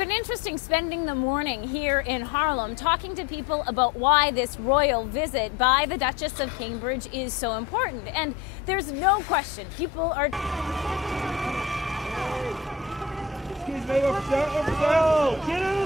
been interesting spending the morning here in Harlem talking to people about why this royal visit by the Duchess of Cambridge is so important. And there's no question people are. Excuse me, officer! Get out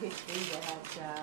history that uh,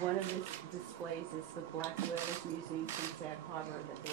one of the displays is the Black Whalers Museum from Sag Harbor that they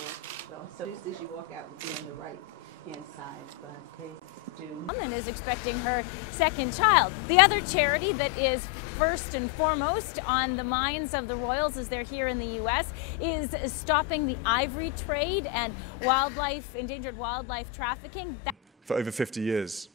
so, so just as you walk out would be on the right hand side, but they do. Woman is expecting her second child. The other charity that is first and foremost on the minds of the royals as they're here in the U.S. is stopping the ivory trade and wildlife, endangered wildlife trafficking. For over 50 years.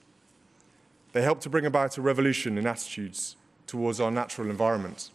They helped to bring about a revolution in attitudes towards our natural environment.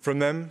From them,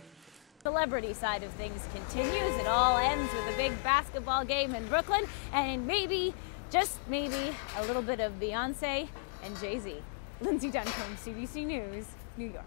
celebrity side of things continues. It all ends with a big basketball game in Brooklyn and maybe, just maybe, a little bit of Beyonce and Jay-Z. Lyndsay Duncombe, CBC News, New York.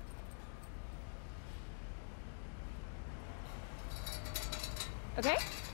Okay?